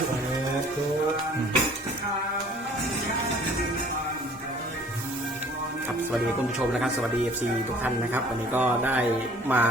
ครับสวัสดีคุณผู้ชมนะครับ สวัสดี FC ทุกท่านนะครับ วันนี้ก็ได้มา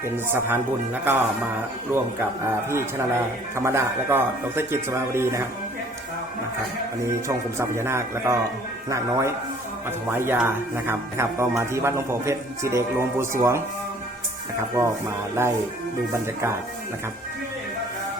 เป็นสะพานบุญแล้วก็มาร่วมกับพี่ชนาลาธรรมดา แล้วก็ดรจิตสมาวดีนะครับนะครับวันนี้ช่องคุมทรัพย์พญานาคแล้วก็นาคน้อยมาถวายยานะครับนะครับ ก็มาที่วัดหลวงพ่อเพชรสีเดกหลวงปู่สวงนะครับ ก็มาได้ดูบรรยากาศนะครับ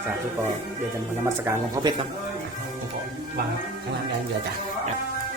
สาธุก็เดี๋ยวจะมานมัสการหลวงพ่อเพชรครับหลวงพ่อวางข้างล่างได้เดียวจ้ะ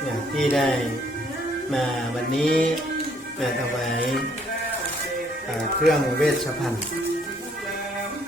อย่างที่ได้มาวันนี้มาถวายเครื่องเวชภัณฑ์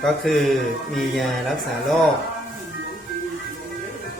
ก็คือมียารักษาโรค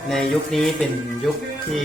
ในยุคนี้เป็นยุคที่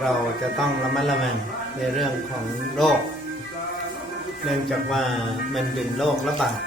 เราจะต้องระมัดระวังในเรื่องของโรค เนื่องจากว่ามันเป็นโรคระบาด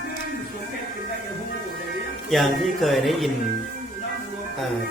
อย่างที่เคยได้ยิน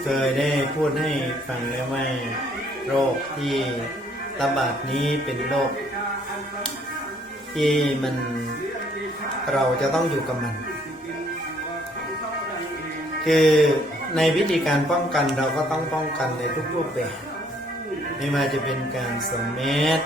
เคยได้พูดให้ฟังแล้วว่าโรคที่ระบาดนี้เป็นโรคที่มันเราจะต้องอยู่กับมัน คือในวิธีการป้องกันเราก็ต้องป้องกันในทุกรูปแบบ ไม่ว่าจะเป็นการสวมแมส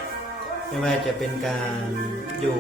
ไม่ว่าจะเป็นการอยู่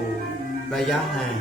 ระยะห่าง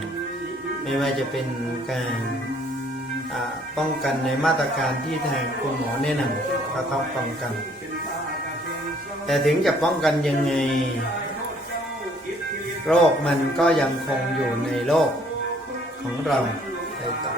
ไม่ว่าจะเป็นการ ป้องกันในมาตรการที่ทางคุณหมอแนะนำก็ต้องป้องกัน แต่ถึงจะป้องกันยังไง โรคมันก็ยังคงอยู่ในโลกของเราไปต่อ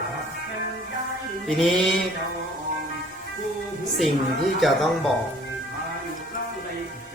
ทีนี้ สิ่งที่จะต้องบอก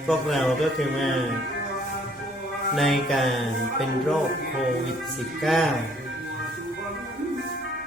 พวกเราก็คือว่าในการเป็นโรคโควิด -19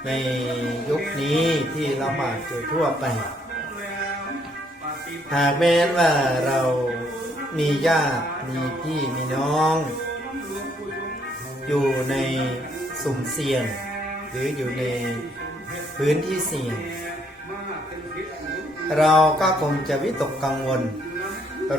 ในยุคนี้ที่ระบาดโดยทั่วไป หากแม้ว่าเรามีญาติมีพี่มีน้อง อยู่ในสุ่มเสี่ยง หรืออยู่ในพื้นที่เสี่ยง เราก็คงจะวิตกกังวล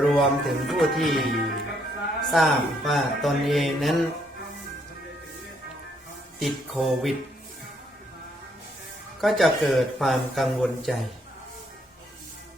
รวมถึงผู้ที่ทราบว่าตนเองนั้น ติดโควิด ก็จะเกิดความกังวลใจ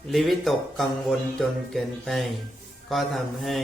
หรือวิตกกังวลจนเกินไป ก็ทำให้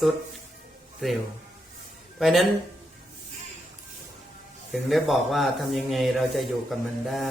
สุดเร็ว เพราะนั้น ถึงได้บอกว่าทำยังไงเราจะอยู่กับมันได้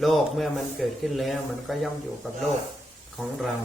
โลกเมื่อมันเกิดขึ้นแล้ว มันก็ย่อมอยู่กับโลกของเรา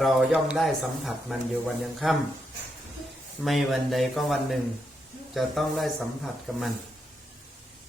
เราย่อมได้สัมผัสมันอยู่วันยังค่ำไม่วันใดก็วันหนึ่ง จะต้องได้สัมผัสกับมัน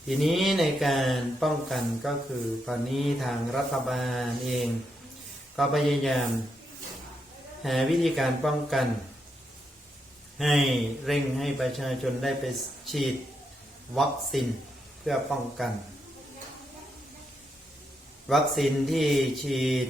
ทีนี้ในการป้องกันก็คือตอนนี้ทางรัฐบาลเอง ก็พยายามหาวิธีการป้องกัน ให้เร่งให้ประชาชนได้ไปฉีดวัคซีนเพื่อป้องกัน วัคซีนที่ฉีด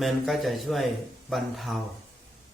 มันก็จะช่วยบรรเทา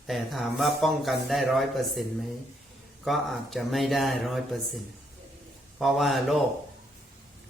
แต่ถามว่าป้องกันได้ร้อยเปอร์เซ็นต์ไหม ก็อาจจะไม่ได้ร้อยเปอร์เซ็นต์ เพราะว่าโรค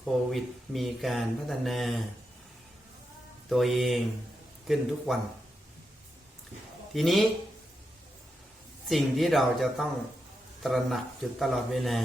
โควิดมีการพัฒนา ตัวเองขึ้นทุกวัน ทีนี้ สิ่งที่เราจะต้องตระหนักจุดตลอดเวลา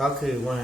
ก็คือว่า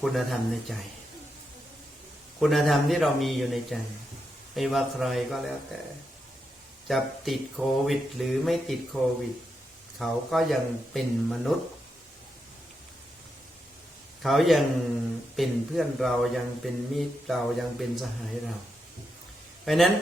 คุณธรรมในใจ คุณธรรมที่เรามีอยู่ในใจ ไม่ว่าใครก็แล้วแต่จะติดโควิด หรือไม่ติดโควิด เขาก็ยังเป็นมนุษย์ เขายังเป็นเพื่อนเรายังเป็นมิตรเรายังเป็นสหายเรา เพราะนั้น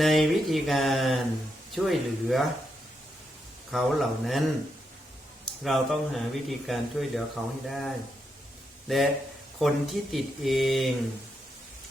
ในวิธีการช่วยเหลือ เขาเหล่านั้น เราต้องหาวิธีการช่วยเหลือเขาให้ได้ และคนที่ติดเอง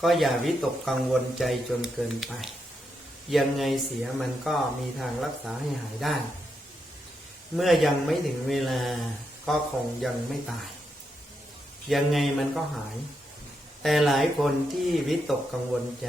ก็อย่าวิตกกังวลใจจนเกินไป ยังไงเสียมันก็มีทางรักษาให้หายได้ เมื่อยังไม่ถึงเวลาก็คงยังไม่ตาย ยังไงมันก็หาย แต่หลายคนที่วิตกกังวลใจ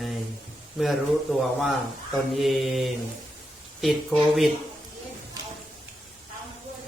เมื่อรู้ตัวว่าตนเอง ติดโควิด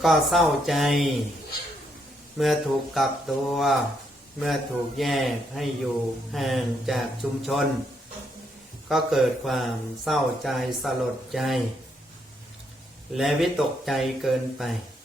ก็เศร้าใจ เมื่อถูกกักตัว เมื่อถูกแยกให้อยู่ห่างจากชุมชน ก็เกิดความเศร้าใจสลดใจ และวิตกใจเกินไป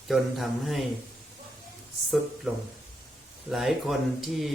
จนทำให้สุดลง หลายคนที่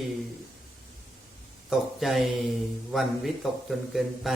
ตกใจวันวิตกจนเกินไป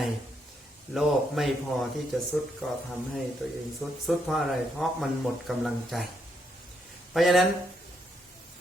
โลกไม่พอที่จะสุดก็ทำให้ตัวเองสุดสุดเพราะอะไร เพราะมันหมดกำลังใจ เพราะฉะนั้น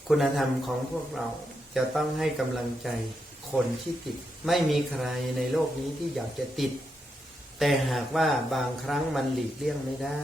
คุณธรรมของพวกเราจะต้องให้กำลังใจคนที่ติด ไม่มีใครในโลกนี้ที่อยากจะติด แต่หากว่าบางครั้งมันหลีกเลี่ยงไม่ได้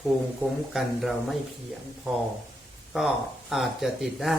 ภูมิคุ้มกันเราไม่เพียงพอ ก็อาจจะติดได้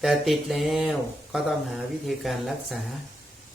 แต่ติดแล้วก็ต้องหาวิธีการรักษา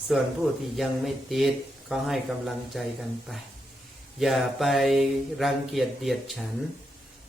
ส่วนผู้ที่ยังไม่ติดก็ให้กำลังใจกันไป อย่าไปรังเกียจเดียดฉัน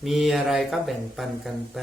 มีอะไรก็แบ่งปันกันไป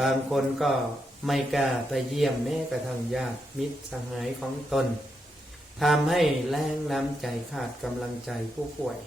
บางคนก็ไม่กล้าไปเยี่ยมแม้กระทั่งญาติมิตรสหายของตน ทำให้แรงน้ำใจขาดกำลังใจผู้ป่วย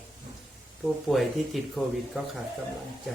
ผู้ป่วยที่ติดโควิดก็ขาดกำลังใจ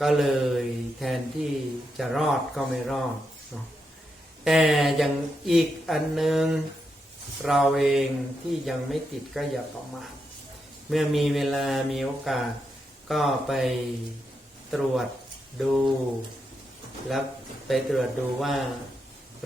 ก็เลยแทนที่จะรอดก็ไม่รอดเนาะแต่อย่างอีกอันหนึ่งเราเองที่ยังไม่ติดก็อย่าประมาทเมื่อมีเวลามีโอกาสก็ไปตรวจดู แล้วไปตรวจดูว่า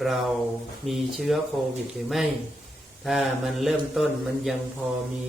เรามีเชื้อโควิดหรือไม่ ถ้ามันเริ่มต้นมันยังพอมี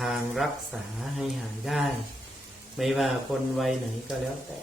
ทางรักษาให้หายได้ ไม่ว่าคนวัยไหนก็แล้วแต่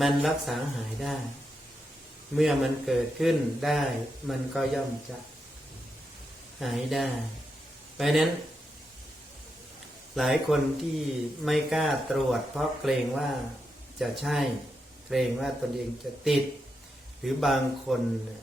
มันรักษาหายได้ เมื่อมันเกิดขึ้นได้ มันก็ย่อมจะหายได้ เพราะนั้น หลายคนที่ไม่กล้าตรวจ เพราะเกรงว่าจะใช่ เกรงว่าตนเองจะติด หรือบางคนเนี่ย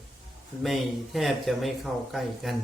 ไม่แทบจะไม่เข้าใกล้กัน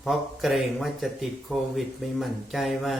เพราะเกรงว่าจะติดโควิดไม่มั่นใจว่า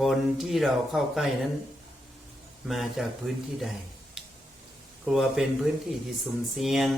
คนที่เราเข้าใกล้นั้น มาจากพื้นที่ใด กลัวเป็นพื้นที่ที่สุ่มเสี่ยง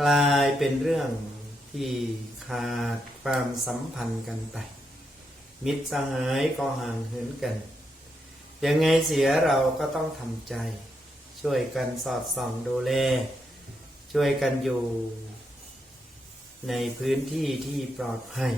กลายเป็นเรื่องที่ขาดความสัมพันธ์กันไป มิตรสหายก็ห่างเหินกัน ยังไงเสียเราก็ต้องทำใจ ช่วยกันสอดส่องดูแล ช่วยกันอยู่ในพื้นที่ที่ปลอดภัย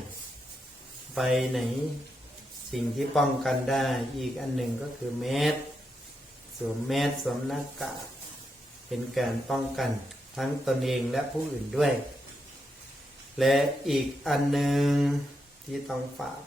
ไปไหนสิ่งที่ป้องกันได้อีกอันหนึ่งก็คือแมสสวมแมสสวมหน้ากากเป็นการป้องกันทั้งตนเองและผู้อื่นด้วย และอีกอันหนึ่งที่ต้องฝาก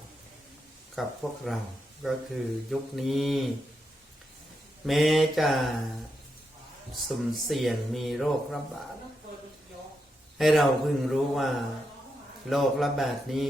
กับพวกเราก็คือยุคนี้ แม้จะ สุ่มเสี่ยงมีโรคระบาด ให้เราพิ่งรู้ว่า โรคระบาดนี้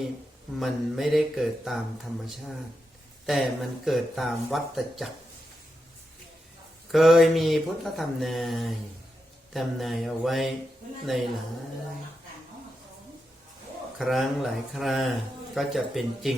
มันไม่ได้เกิดตามธรรมชาติ แต่มันเกิดตามวัฏจักร เคยมีพุทธธรรมนายทำนายเอาไว้ในหลายครั้งหลายคราก็จะเป็นจริง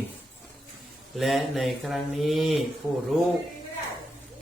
และในครั้งนี้ผู้รู้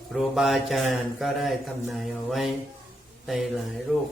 ครูบาอาจารย์ก็ได้ทำนายเอาไว้ ในหลายรูป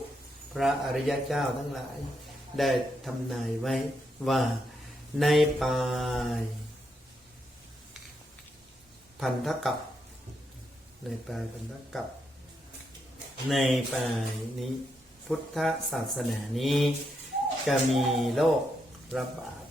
พระอริยเจ้าทั้งหลาย ได้ทำนายไว้ว่าในปลายพันธกับ ในปลายพันธกับ ในปลายนี้พุทธศาสนานี้ จะมีโรคระบาด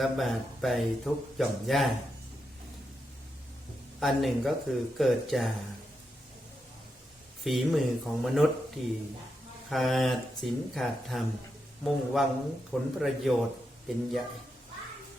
ระบาดไปทุกหย่อมย่า อันหนึ่งก็คือเกิดจากฝีมือของมนุษย์ที่ขาดศีลขาดธรรม มุ่งหวังผลประโยชน์เป็นใหญ่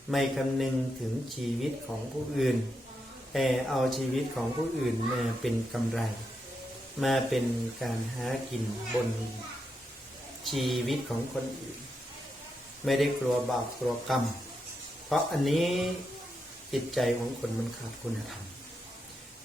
ไม่คำนึงถึงชีวิตของผู้อื่น แต่เอาชีวิตของผู้อื่นมาเป็นกำไร มาเป็นการหากินบนชีวิตของคนอื่น ไม่ได้กลัวบาปกลัวกรรม เพราะอันนี้จิตใจของคนมันขาดคุณธรรม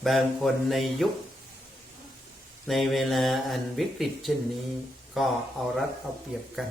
บางคนในยุค ในเวลาอันวิกฤตเช่นนี้ ก็เอารัดเอาเปรียบกัน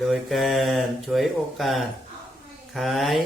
โดยการฉวยโอกาส ขาย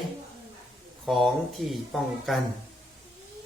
ของที่ป้องกัน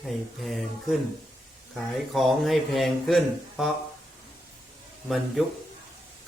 ให้แพงขึ้น ขายของให้แพงขึ้น เพราะมันยุค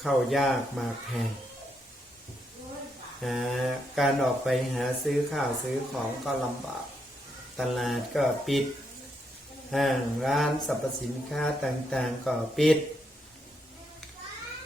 เข้ายากมาแพงาการออกไปหาซื้อข้าวซื้อของก็ลำบาก ตลาดก็ปิด ห้างร้านสรรพสินค้าต่างๆ ก็ปิด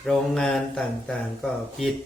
โรงงานต่างๆ ก็ปิด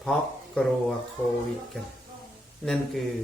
เพราะกลัวโควิดกัน นั่นคือ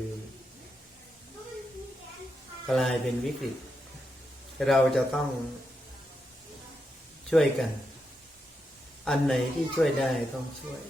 กลายเป็นวิกฤต เราจะต้องช่วยกัน อันไหนที่ช่วยได้ต้องช่วย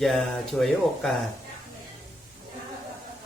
อย่าช่วยโอกาส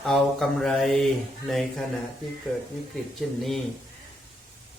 เอากำไรในขณะที่เกิดวิกฤตเช่นนี้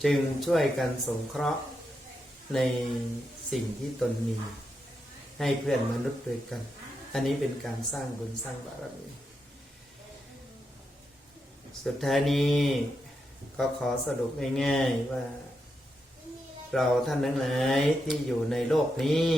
จึงช่วยกันสงเคราะห์ในสิ่งที่ตนมี ให้เพื่อนมนุษย์ด้วยกัน อันนี้เป็นการสร้างบุญสร้างบารมีสุดท้ายนี้ก็ขอสรุปง่ายๆว่า เราท่านทั้งหลายที่อยู่ในโลกนี้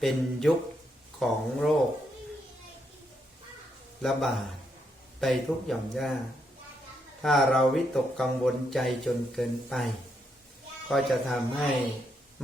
เป็นยุคของโรค ระบาดไปทุกหย่อมย่า ถ้าเราวิตกกังวลใจจนเกินไป ก็จะทำให้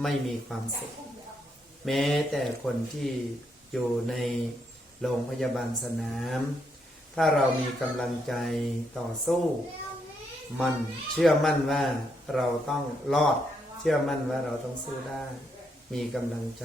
ไม่มีความสุข แม้แต่คนที่อยู่ในโรงพยาบาลสนาม ถ้าเรามีกำลังใจต่อสู้ มันเชื่อมั่นว่าเราต้องรอด เชื่อมั่นว่าเราต้องสู้ได้ มีกำลังใจ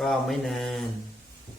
ก็ไม่นาน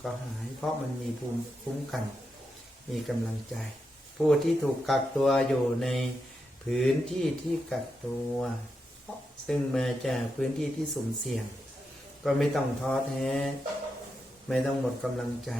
ก็หายเพราะมันมีภูมิคุ้มกัน มีกำลังใจ ผู้ที่ถูกกักตัวอยู่ในพื้นที่ที่กักตัว ซึ่งมาจากพื้นที่ที่สุ่มเสี่ยง ก็ไม่ต้องท้อแท้ ไม่ต้องหมดกำลังใจ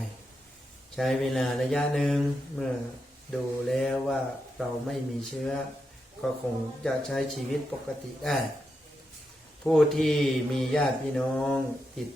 ใช้เวลาระยะหนึ่งเมื่อดูแล้วว่าเราไม่มีเชื้อ ก็คงจะใช้ชีวิตปกติได้ ผู้ที่มีญาติพี่น้องติด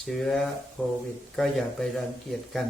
เชื้อโควิด ก็อย่าไปรังเกียจกัน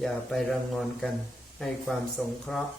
อย่าไปรังงอนกัน ให้ความสงเคราะห์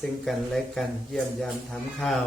ซึ่งกันและกันเยี่ยมยามถามข่าว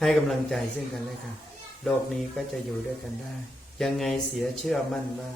ให้กำลังใจซึ่งกันและกันโลกนี้ก็จะอยู่ด้วยกันได้ ยังไงเสียเชื่อมั่นว่า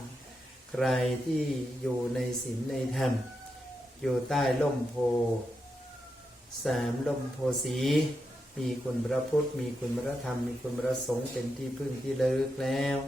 ใครที่อยู่ในศีลในธรรม อยู่ใต้ล่มโพสามล่มโพสี มีคุณพระพุทธ มีคุณพระธรรม มีคุณพระสงฆ์เป็นที่พึ่งที่ระลึกแล้ว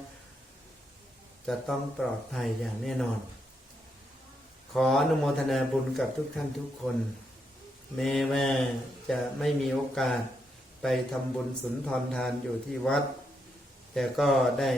จะต้องปลอดภัยอย่างแน่นอน ออนุโมทนาบุญกับทุกท่านทุกคน แม้ว่าจะไม่มีโอกาสไปทำบุญสุนทรทานอยู่ที่วัด แต่ก็ได้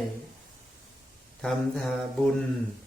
ทำทาบุญ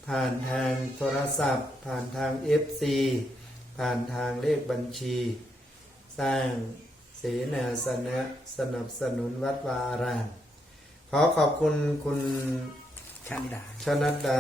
ผ่านทางโทรศัพท์ ผ่านทาง FC ผ่านทางเลขบัญชี สร้างเสนาสนะสนับสนุนวัดวาอารามขอขอบคุณคุณชานิดาชนัดดา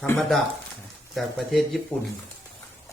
ธรรมดะ จากประเทศญี่ปุ่น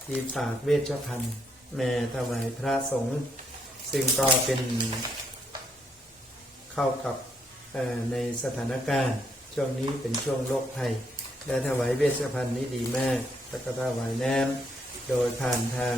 ที่ฝากเวชภัณฑ์แม่ถวายพระสงฆ์ซึ่งก็เป็นเข้ากับในสถานการณ์ช่วงนี้เป็นช่วงโรคภัยและถวายเวชภัณฑ์นี้ดีมากแล้วก็ถวายน้ำโดยผ่านทาง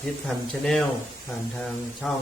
พิษพันธ์ชาแนลผ่านทางช่อง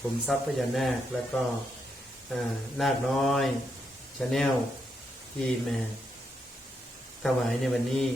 กลุ่มทรัพย์พญานาค แล้วก็นาคน้อยชาแนลที่มา ถวายในวันนี้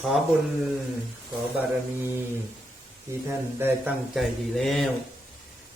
ขอบุญขอบารมี ที่ท่านได้ตั้งใจดีแล้ว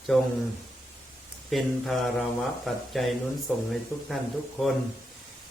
จงเป็นภาราวะปัจจัยนุนส่งให้ทุกท่านทุกคน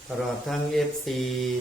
ตลอดทั้งเอฟซี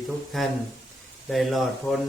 ทุกท่าน ได้รอดพ้น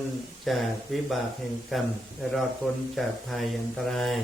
จากวิบากแห่งกรรมได้รอดพ้นจากภัยอันตราย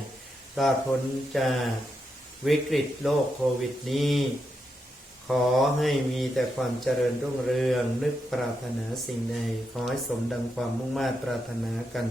รอดพ้นจากวิกฤตโลกโควิดนี้ ขอให้มีแต่ความเจริญรุ่งเรือง นึกปรารถนาสิ่งใดขอให้สมดังความมุ่งมา่ปรารถนากัน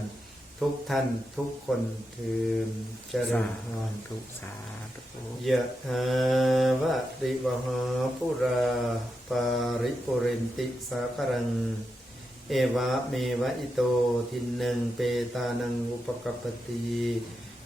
ทุกท่านทุกคนถืนเจริญพรทุกสาธุยะถาวะริวหาปุราปาริปุเรนติสาครัง เอวะเมวะอิโตทินนังเปตานังอุปกปปติ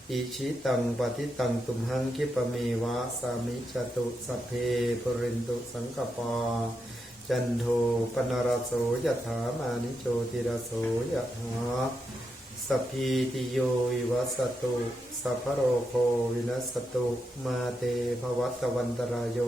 อิชิตังปฏิตังตุมหังคิปเมวะสามิจตุสเพปุเรนตุสังกปาจันโทปนรโสยถามานิโจติรโสยถาสพีติโยวิวัสตุสัพโรโควินัสตุมาเตภวัตวันตรายโย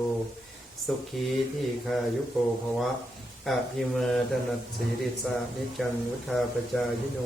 สุขีที่คายุโกภวะอภิเมตนัสสิริสานิจังวุธาปจายโน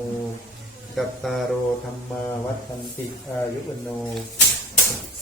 กัตตาโรธรรมาวัฏันติอายุวโน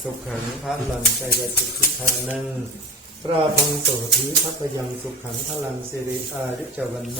สุขังพระลังใจยจิตทิทานังพระพังโสธีพัพยังสุขังพลังสิริอายุจวันโน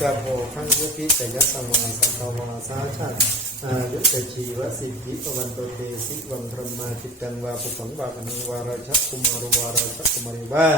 จะโพขังยุติแต่ยสมาสัตวาสาชาติอายุตชีวสิทธิปวันโตเตสิวังพรหมาจิตตังวาปุสังวาปนังวาราชกคุมารวาราชกคุมาริวา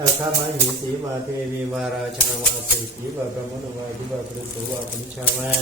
อาคามาหิสีวาเทวีวาราชาวาเศรษฐีวาประมณวาดิวาปริสุวาปนิชาวา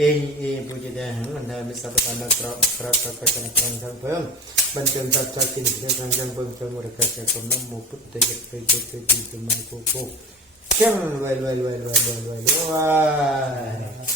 ඒ ඒ පූජිතයන් මණ්ඩාමි සබතන ක්‍රොප් ක්‍රොප් ප්‍රකටන සංසම්පම් බන්තම් සත්සකින් සංසම්පම් සමුරකච්ච කොන්න මුපුත් දෙයක් පෙච්ච දෙයක් මයිකෝ කෝ කෙම් වල් වල් වල් වල් වල් වල්